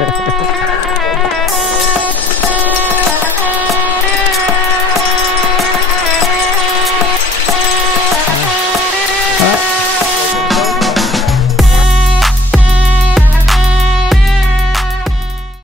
Bye.